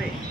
হবে